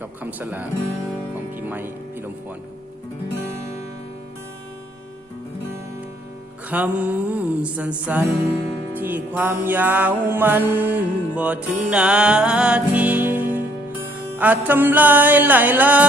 กับคำสลาของพี่ไม้พี่ลมพรครับคำสั้นๆที่ความยาวมันบ่ถึงนาที อาจทำลายหลายล้า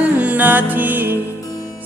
นนาที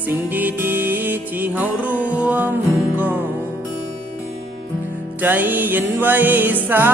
สิ่งดีๆที่เฮาร่วม ใจเย็นไว้สา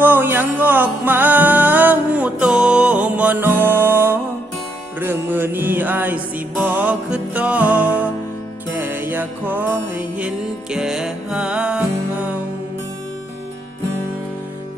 วายังออกมาหูโตบ่นอเรื่องมือนี้อายสิบอกคือต่อ แค่อยากขอให้เห็นแก่หักเฮา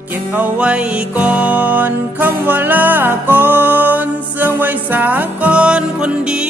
เก็บเอาไว้ก่อนคำว่าลาก่อน เสื่องไว้สาก่อนคนดี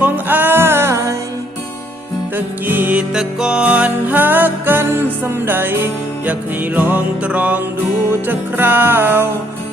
ของอาย กี้ตะก่อนหากันสำใด อยากให้ลองตรองดูจะคราว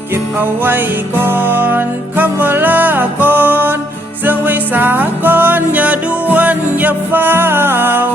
เก็บเอาไว้ก่อนคำว่าลาก่อนเสื่องไว้สาก่อนอย่าด่วนอย่าเฝ้าว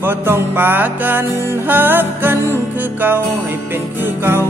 บ่ต้องปากันหากันคือเก่าให้เป็นคือเก่า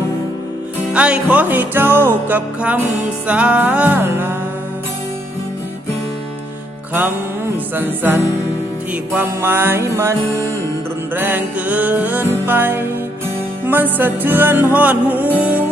ไอ้ขอให้เจ้ากับคำสาลาคำสั้นๆ ที่ความหมายมันรุนแรงเกินไป มันสะเทือนหอดหั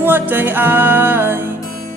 วใจอาย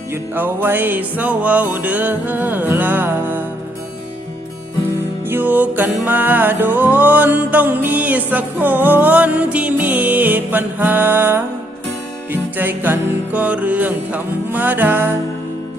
หยุดเอาไว้เศร้าเอาเด้อลาอยู่กันมาโดนต้องมีสักคนที่มีปัญหา ผิดใจกันก็เรื่องธรรมดา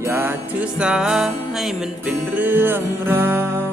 อย่าถือสาให้มันเป็นเรื่องราว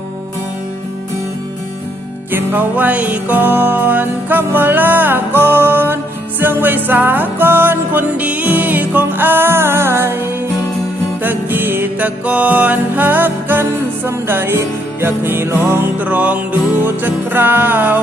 เอาไว้ก่อนคำว่าลาก่อนเสื่องไว้สาก่อนคนดีของอายตะกี้ตะก่อนหักกันสำใด อยากให้ลองตรองดูจะคราว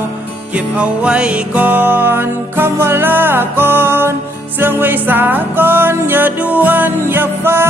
เก็บเอาไว้ก่อนคำว่าลาก่อนเสื่องไว้สาก่อนอย่าด่วนอย่าเฝ้า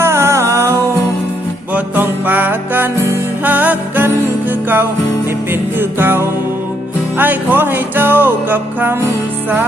ไอ้ขอให้เจ้ากับคำสา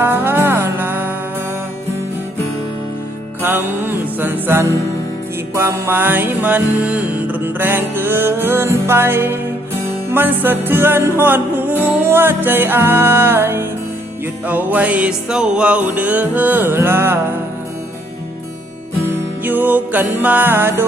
ลา คำสั้นๆที่ความหมายมันรุนแรงเกินไป มันสะเทือนหอดหัวใจอาย หยุดเอาไว้เศร้าเอาเด้อลาอยู่กันมาโด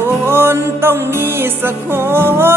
นต้องมีสักค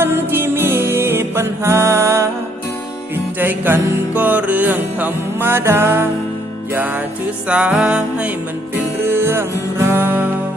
นที่มีปัญหา ปิดใจกันก็เรื่องธรรมดา อย่าถือสาให้มันเป็นเรื่องราว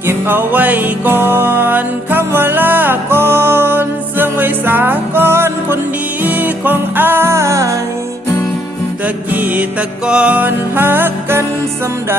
เก็บเอาไว้ก่อนคำว่าลาก่อนเสื่องไว้สาก่อนคนดีของอายตะกี้ตะก่อนหักกันสำใด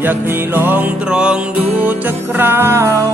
อยากให้ลองตรองดูจะคราว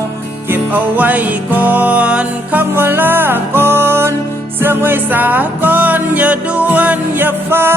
เก็บเอาไว้ก่อนคำว่า สื่องไว้สาก่อนอย่าด่วนอย่าเฝ้า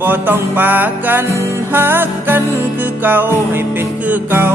บ่ต้องปากันหักกันคือเก่าให้เป็นคือเก่า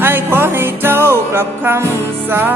ไอ้ขอให้เจ้ากลับคำสา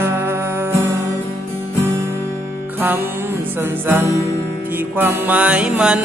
ลาคำสั้นๆที่ความหมายมัน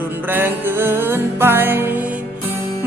รุนแรงเกินไป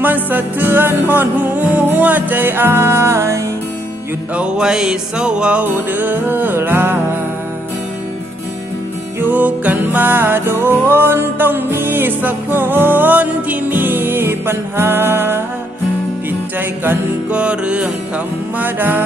มันสะเทือนหอนหัวใจอาย หยุดเอาไว้เศร้าเอาเด้อลาอยู่กันมาโดนต้องมีสักคนที่มีปัญหา ผิดใจกันก็เรื่องธรรมดา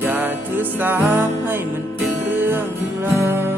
อย่าถือสาให้มันเป็นเรื่องราว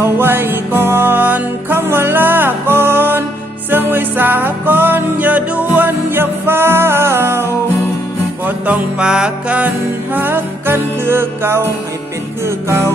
เอาไว้ก่อนคำว่าลาก่อนเสื่องไว้สาก่อนอย่าด่วนอย่าเฝ้าก็ต้องปากันหักกันคือเก่าให้เป็นคือเก่า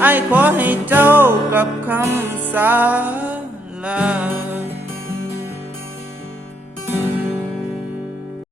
ไอ้ขอให้เจ้ากับคำสาลา